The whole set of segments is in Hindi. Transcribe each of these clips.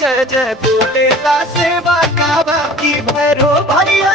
जय जय बोले सेवा का बाकी भैरो भैया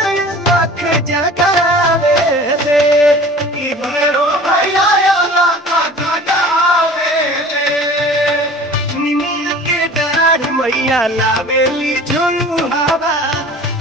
आँख जगावे दे कि भैरो भैया मैया लावेली झुलू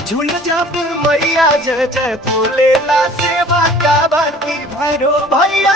झुल जब मैया जय जय बोले, ला सेवा का बाकी भैरो भैया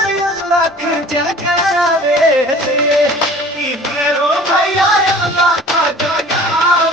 लाख जगावे दे कि भैरो भैया लाख I got you.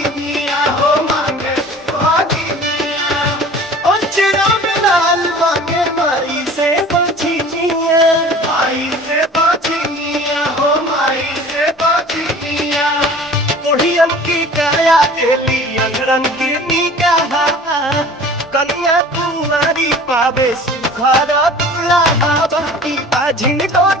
तो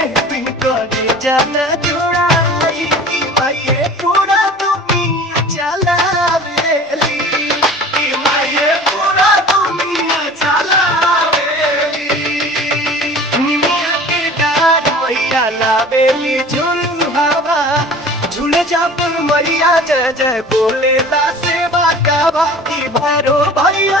की झुल भावा झुल जापुर मैया, जय जय बोले सेवा का बाकी। भैरो भैया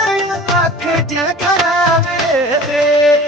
जगरावे।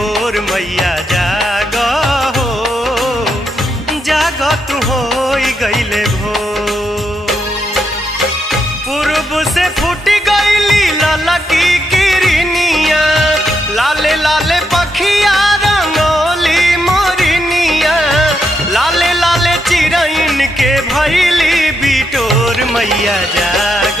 मैया जाग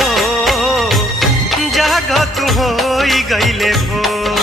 हो जाग तू हो गईले भोर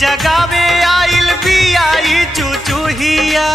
जगावे आइल बियाई चुचुहिया।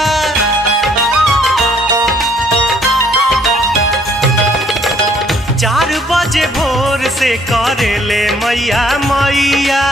चार बजे भोर से करेले मैया मैया।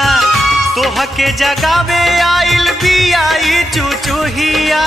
तोह के जगावे आइल बियाई चुचुहिया।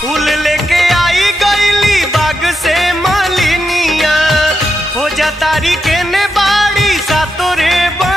फूल लेके आई गईली बाग से मालिनिया। हो जा तारी के ने बाड़ी सा तोरे बहिनिया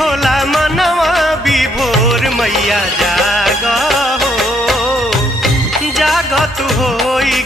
होला मनवा विभोर मैया जाग हो। जाग जागत हो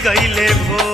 गईले भोर।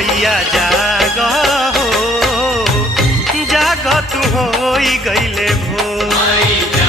मैया जाग हो जाग तू हो गईले भोर।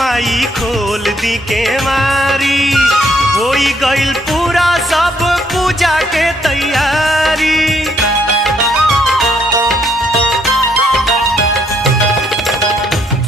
माई खोल दी के मारी होई गइल पूरा सब पूजा के तैयारी।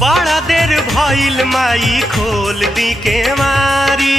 बड़ा देर भइल माई खोल दी के मारी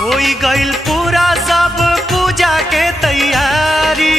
होई गइल पूरा सब पूजा के तैयारी।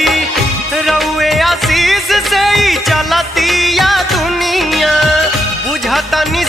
रउए आशीष से ही चलती या दुनिया। बुझतनी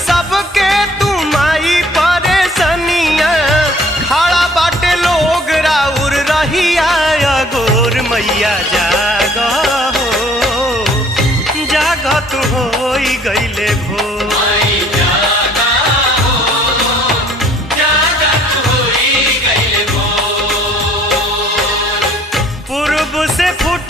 सबके तू माई परेशानिया। खड़ा बाटे लोग राउर रहिया गोर मैया जाग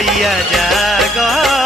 मैया जाग।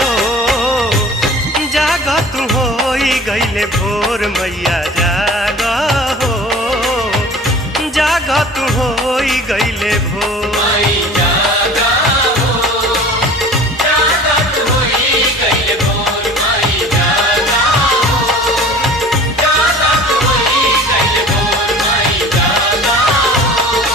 हो जाग तू हो गईले भोर मैया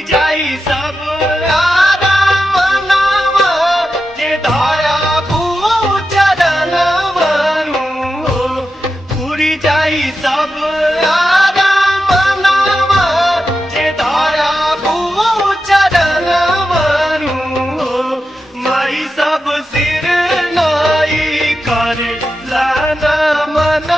पूरी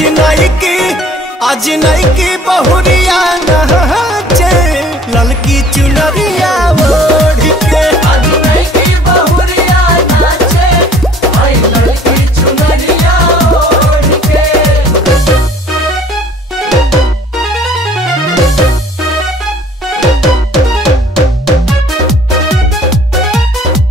आज नहीं की आज नहीं बहुरिया नहा ललकी चुनरी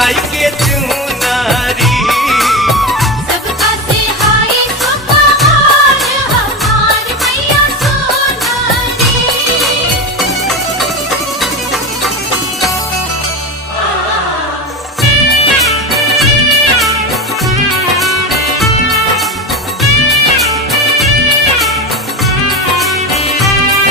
भवानी माई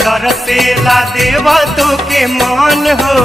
तरसेला देवा तो के मान हो।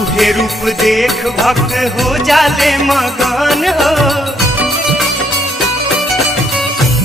उहे रूप देख भक्त हो जाले मगन हो।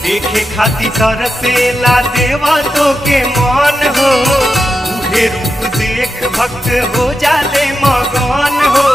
देखे खाती तरसेला देवा तो के मान हो। उहे रूप देख भक्त हो जाले मगन हो।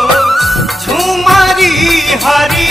झुमारी, हरी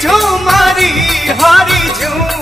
झुमारी हरी झुमारी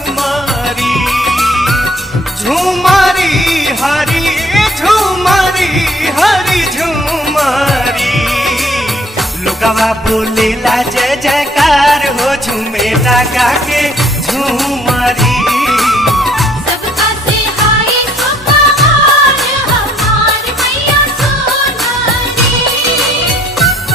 लोगवा बोलेला जय जयकार हो झूमे लगा के झुमारी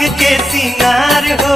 जग के सिंगार हो।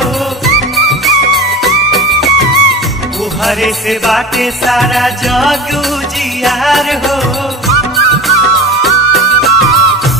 तुहरे से बाटे सारा जग उजियार हो।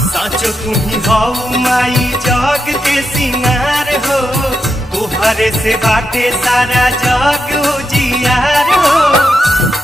साचो तुम्ही हऊ माई जग के सिंगार हो। तुहरे से बाटे सारा जग उजियार हो।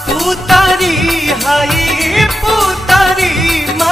पुतरी हई पुतरी माई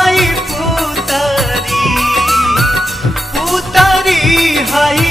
पुतरी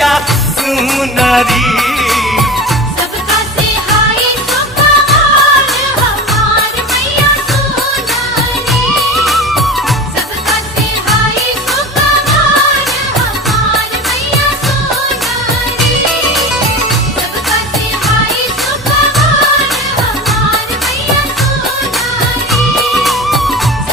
सुनरी।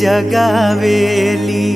जगावेली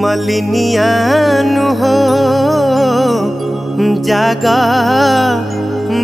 मलिनियान हो, जागा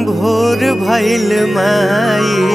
भोर भैल माई।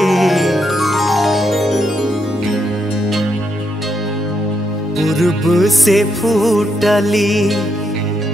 पूर्व से फूटली,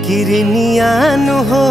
किरनियान हो,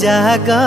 जागा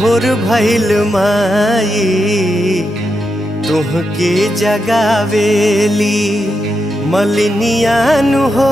भोर भैल माई। तुहके जगावेली मलिनियान हो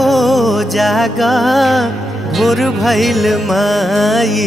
जागा भोर भैल माई।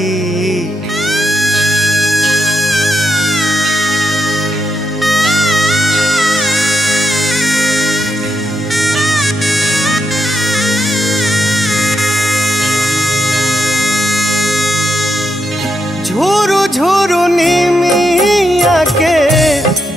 झोरू झोरू निमिया के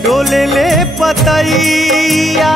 डोले ले पतैया,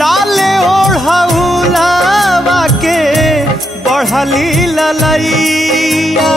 लाले ओढ़ौलावा के बढ़ली ललैया।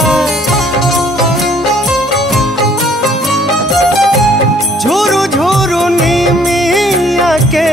झोरू झोरू निमिया के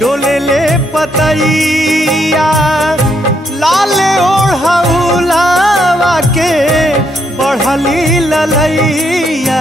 डोले ले पतैया, लाले ओढ़ौलावा के बढ़ली ललैया।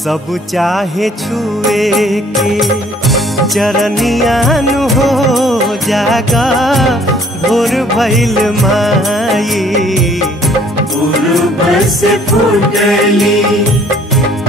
सब चाहे छुए के चरनियान हो जागा। भोर भैल माई। पूर्व से फूटली,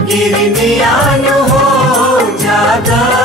गिरनियान हो जागा।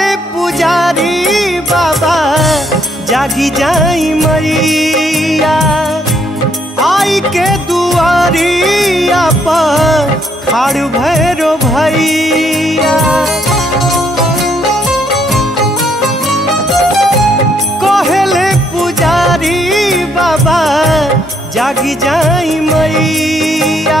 जागी जाई मैया।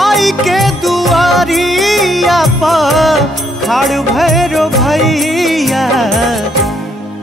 आई के दुआरिया पर खड़ भैरो भैया।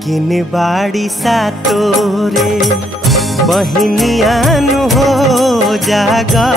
किन बाड़ी सा तोरे बहिनियान हो जागा।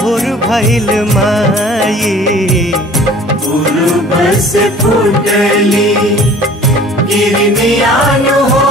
भोर भैल माई। पूर्व से फूटली गिरनियान हो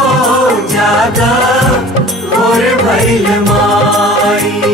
जागा। और भैल माई।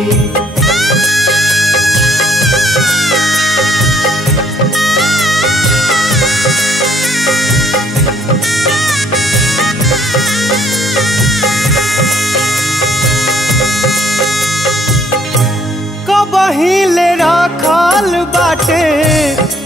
बाटे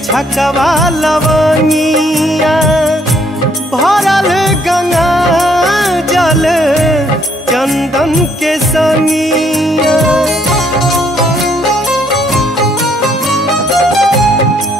छकवा लवनिया। के संगिया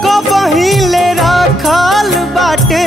कबहिले राखल बाटे,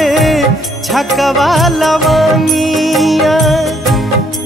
छकवा लवनिया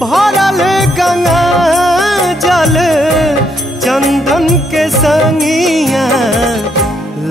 भरल गंगा जल, चंदन के संगिया।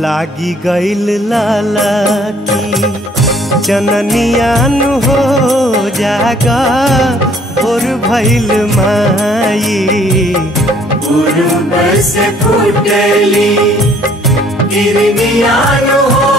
लागी गईल लाला की जननियान हो जागा। भोर भैल माई। पूर्व से फूटली गिरनियान हो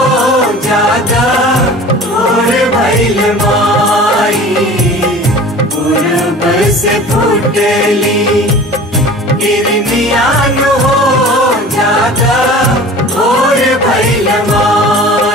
जागा, और भैल माई। पूर्व से फूटली गिरनियान हो जागा, और भैल माई।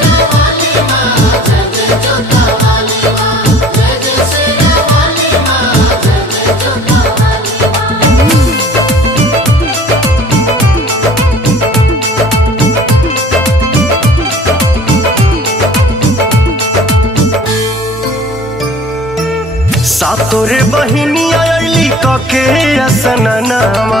कके असननावा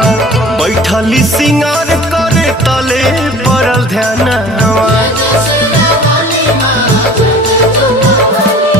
बैठली सिंगार करे तले पड़ल ध्यानवा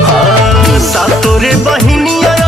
हाँ, सातोरे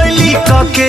अली कके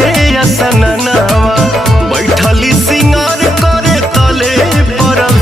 बैठली सिंगार करे तले पड़ल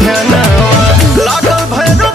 लागल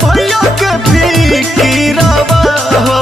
भैया के फिकीरावा हो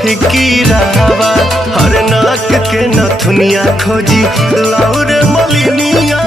फिकीरावा हर नाक के नथुनिया खोजी लाउर मलिनिया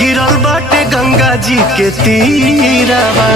गिरल बाटे गंगा जी के तीरावा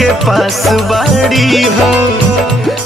के पास बाड़ी हो,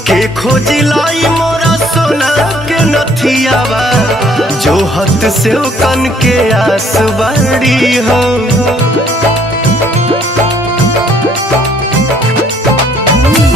के खोजी लाई मोरा सोना के नथियावा। जो हत से कन के आस बाड़ी हो।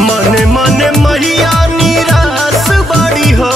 मने मने मैया निराश हो,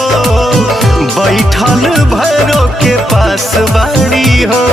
बैठल भैरो के पास बाड़ी हो।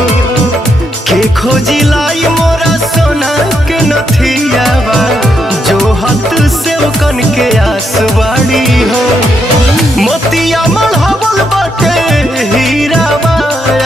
के खोजी लाई मोरा सोना के नथियावा। जो हत से कन के आस बाड़ी हो। मोतिया मढ़ावल बाटे हीरावा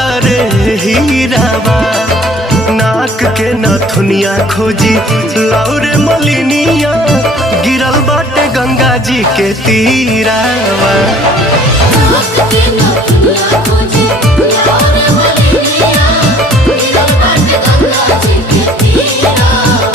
अरे हीरावा नाक के नथुनिया खोजी लाउरे मलिनिया। गिरल बाटे गंगा जी के तीरावा Yeah.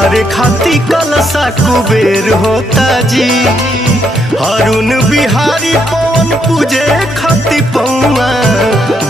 हरे खाती कलसा कुबेर होता जी। अरुण बिहारी पवन पूजे खाती पौआ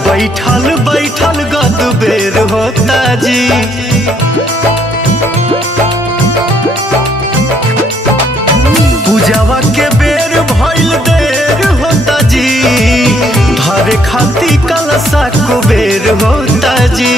बैठल बैठल गद बेर होता जी। पूजावा के बेर भइल देर होता जी। धरे खाती कलसा कुबेर होता जी।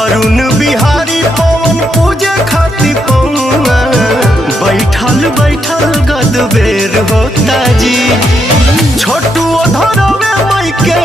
अरुण बिहारी जी। छोटू धरवे मई के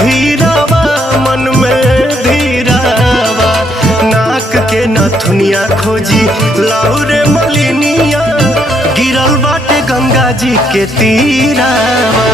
धीरावा, मन में धीरावा। नाक के नथुनिया खोजी, लाउरे मलिनिया, गिरल बाटे गंगा जी के तीरावा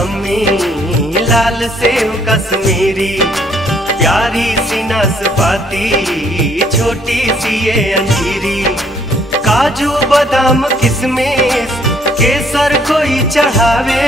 मौसमी लाल सेव कश्मीरी प्यारी सी नाशपाती छोटी सी ये अंजीरी। काजू बादाम किशमिश केसर कोई चढ़ावे।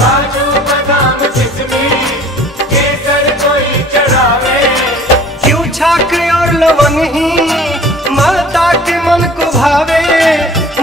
काजू बादाम किशमिश केसर कोई चढ़ावे। क्यों छाक और लवंग ही माता के मन को भावे।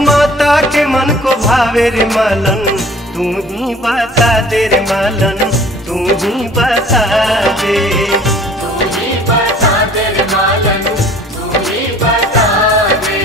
माता के मन को भावे रे मालन तू ही बता दे रे मालन तू ही बता दे। तू ही बता मालन तू ही बता दे।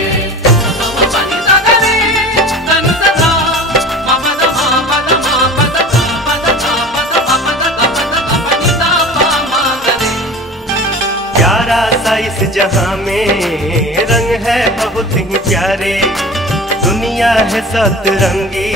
प्यारा सा इस जहाँ में रंग है बहुत ही प्यारे। दुनिया है सतरंगी।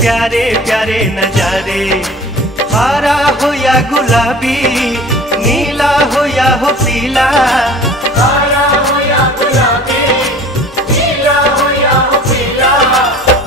प्यारे प्यारे नजारे। हरा हो या गुलाबी, नीला हो या हो पीला। हरा हो या गुलाबी, नीला हो या हो पीला।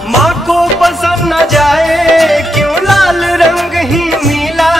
माँ को पसंद न जाए, क्यों लाल रंग ही मीला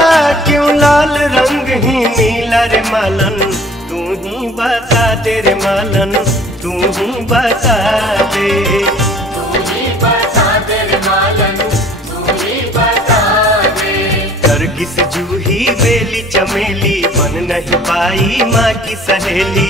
क्यों लाल रंग ही मीला रे मालन? तू ही बता दे रे मालन, तू ही बता दे। चमेली बन नहीं पाई माँ की सहेली।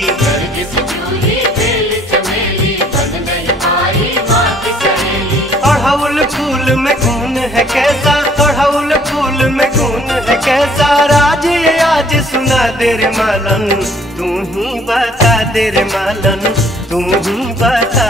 अड़हुल फूल में खून है कैसा? अड़हुल फूल में खून है कैसा? राज, आज सुना दे रे मालन। तू ही बता दे रे मालन, तू ही बता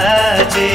दे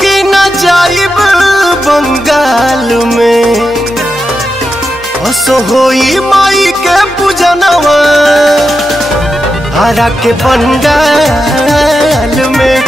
की न जाइब बंगाल में। असो होई माई के पूजनवा। आरा के बंगाल में।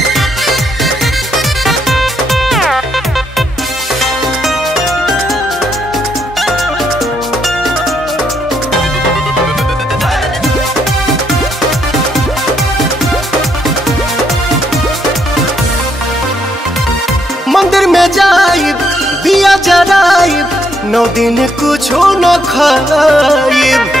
जराइब नौ दिन कुछो न खाइब।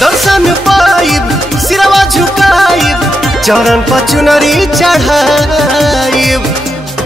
दर्शन पाइब, सिरवा झुकाइब, चरण पर चुनरी चढ़ाइब।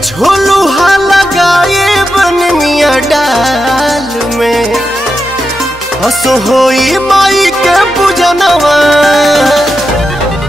झोलुहा लगाइब, निमिया डाल में। हसो होई माई के पूजनवा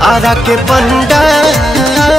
आरा के पंडाल।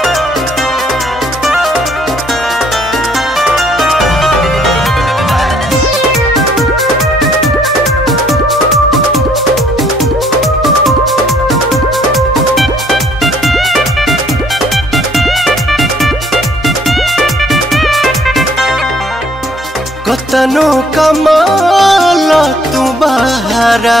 कतनो कमाल तू बहारा।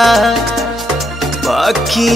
बाकी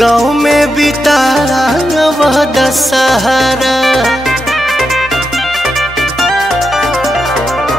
गाँव में बितारा वह दशहरा।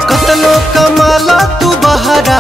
कतनो कमाल तू बहारा।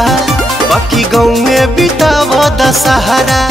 बाकी गाँव में बिताव दशहरा।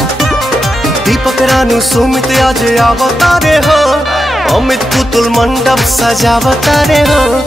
दीपक रानू सुमित आज अवतारे हो। अमित पुतुल मंडप सजावतारे हो।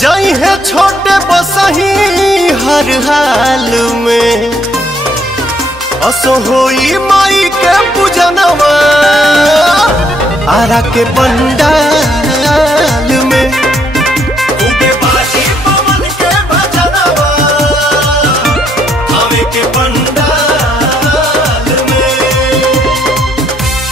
जई है छोटे बसही हर हाल में। असो होई माई के पूजनवा, आरा के पंडाल में।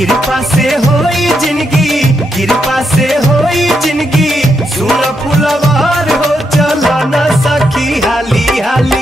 कृपा से होई ज़िंदगी कृपा से होई ज़िंदगी सुन फुलवार हो चला न सखी हाली हाली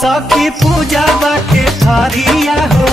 सखी पूजा के थारिया हो,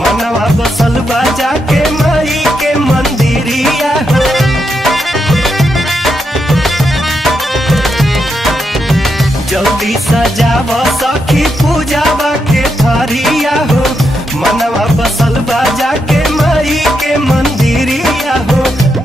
मनवा बसल बाजा के माई के मंदिरिया हो। जल्दी सजाव सखी पूजा के थारिया हो, मनवा बसल बाजा के माई के मंदिरिया हो।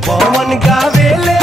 पवन गावेले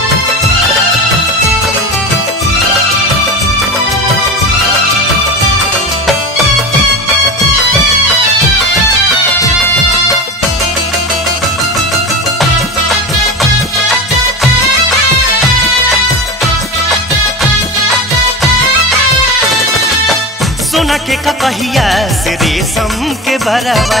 के ककहिया से रेशम के बरवा।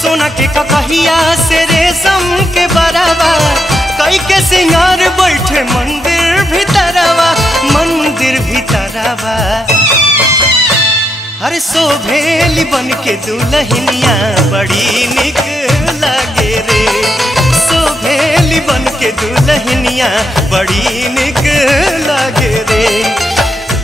सोना के ककहिया से रेशम के बरवा। कई के सिंगार बैठे मंदिर भीतरवा मंदिर भीतरवा अरे शोभेली बन के दुल्हनिया बड़ी निक शोभेली बन के दुल्हनिया, बड़ी निक लागे रे।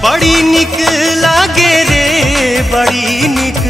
बड़ी निक लागे रे, बड़ी निक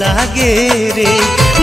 लागे रे।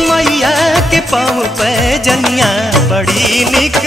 मैया के पाँव पे जनिया, बड़ी निक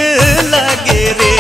लागे रे।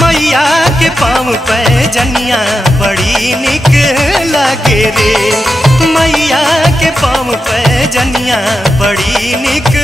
मैया के पाँव पे जनिया, बड़ी निक लागे रे। मैया के पाँव पे जनिया, बड़ी निक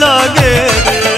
लागे रे।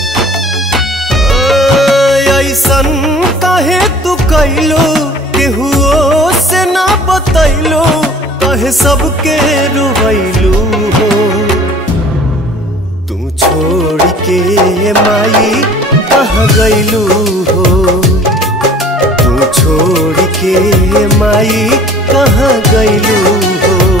गैलू हो।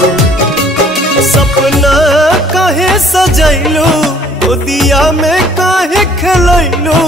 सपना कहे सजैलू? दिया में काहे खेलैलू?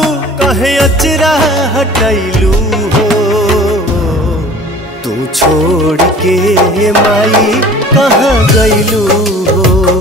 कहे अचरा हटैलू हो। तू छोड़ के माई, कहाँ गैलू हो?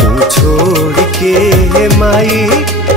तू छोड़ के माई,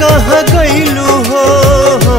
कहाँ गैलू हो?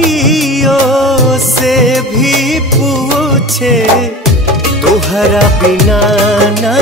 पतइयो से भी पूछे तोहरा बिना न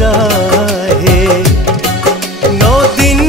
रहे। नौ दिन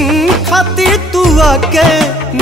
खातिर तू आके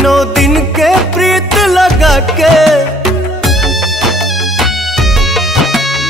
नौ दिन के प्रीत लगा के।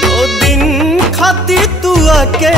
नौ दिन खातिर तू आके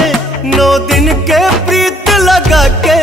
नौ दिन के प्रीत लगा के।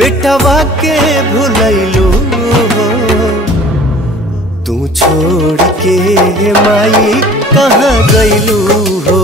बेटवा के भुलैलू तू छोड़ के माई कहाँ गैलू हो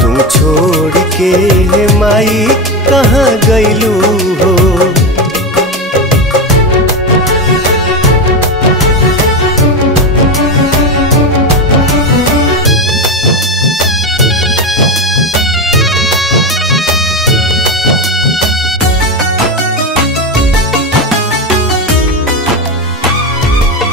तू छोड़ के माई कहाँ गैलू हो?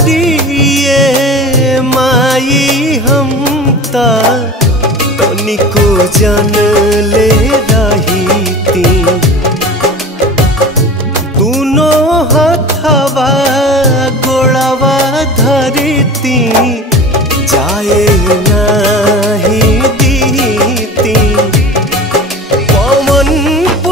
घरिए माई हम तो तनिको जन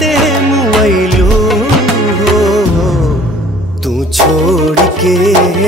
कहे मुलू हो तू छोड़ के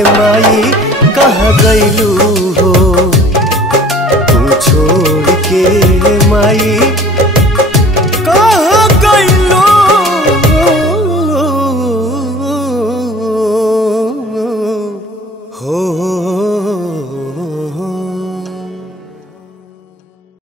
माई कहाँ गैलू